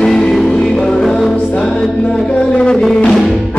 Перед выбором встать на колени.